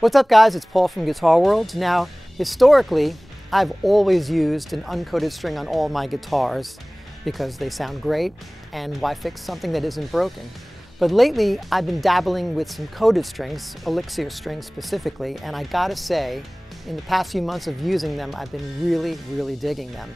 What's up guys, it's Paul from Guitar World. Now, historically, I've always used an uncoated string on all my guitars because they sound great and why fix something that isn't broken? But lately, I've been dabbling with some coated strings, Elixir strings specifically, and I gotta say, in the past few months of using them, I've been really, really digging them.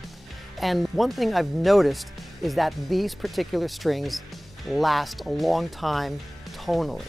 And one thing I've noticed is that these particular strings last a long time tonally.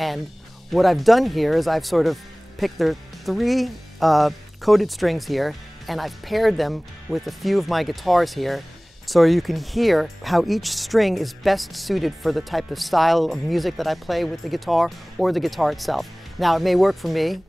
And what I've done here is I've sort of picked their three uh, coated strings here and I've paired them with a few of my guitars here so you can hear how each string is best suited for the type of style of music that I play with the guitar or the guitar itself. Now it may work for me,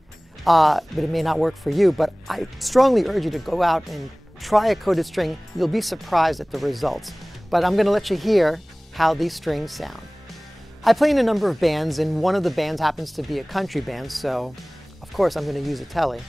uh, but it may not work for you, but I strongly urge you to go out and try a coated string. You'll be surprised at the results. But I'm gonna let you hear how these strings sound. I play in a number of bands, and one of the bands happens to be a country band, so of course I'm going to use a Tele.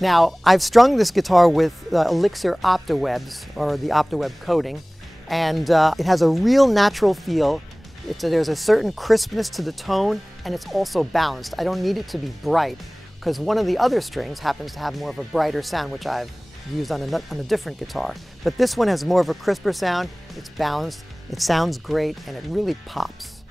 Now, I've strung this guitar with uh, Elixir OptiWebs, or the OptiWeb coating, and uh, it has a real natural feel. A, there's a certain crispness to the tone, and it's also balanced. I don't need it to be bright, because one of the other strings happens to have more of a brighter sound, which I've used on a, on a different guitar. But this one has more of a crisper sound, it's balanced, it sounds great, and it really pops.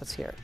Let's hear it.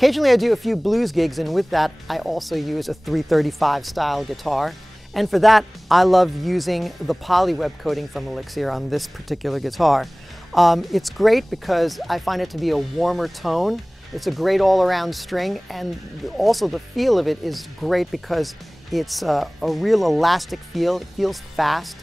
Occasionally I do a few blues gigs and with that I also use a 335 style guitar. And for that I love using the polyweb coating from Elixir on this particular guitar. Um, it's great because I find it to be a warmer tone. It's a great all-around string and also the feel of it is great because it's a, a real elastic feel. It feels fast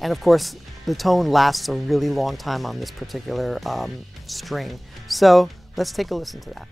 and of course the tone lasts a really long time on this particular um, string. So let's take a listen to that.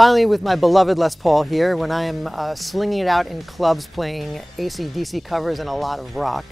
Finally, with my beloved Les Paul here, when I am uh, slinging it out in clubs playing AC/DC covers and a lot of rock,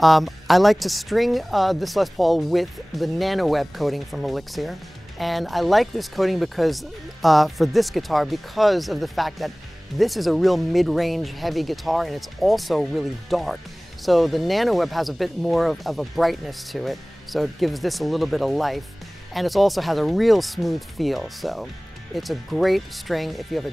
um, I like to string uh, this Les Paul with the NanoWeb coating from Elixir. And I like this coating because, uh, for this guitar because of the fact that this is a real mid-range heavy guitar and it's also really dark. So the NanoWeb has a bit more of, of a brightness to it, so it gives this a little bit of life. And it also has a real smooth feel, so it's a great string if you have a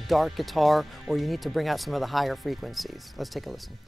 dark guitar or you need to bring out some of the higher frequencies. Let's take a listen.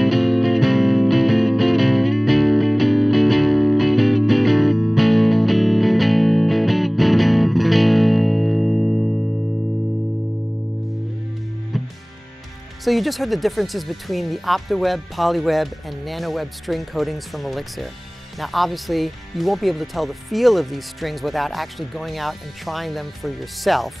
So you just heard the differences between the OptiWeb, PolyWeb, and NanoWeb string coatings from Elixir. Now obviously you won't be able to tell the feel of these strings without actually going out and trying them for yourself.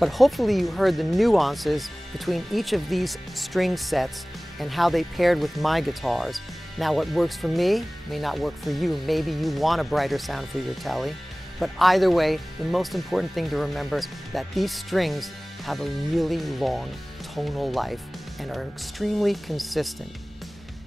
But hopefully you heard the nuances between each of these string sets and how they paired with my guitars. Now what works for me may not work for you. Maybe you want a brighter sound for your Tele. But either way, the most important thing to remember is that these strings have a really long tonal life and are extremely consistent.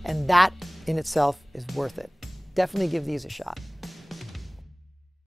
And that in itself is worth it. Definitely give these a shot.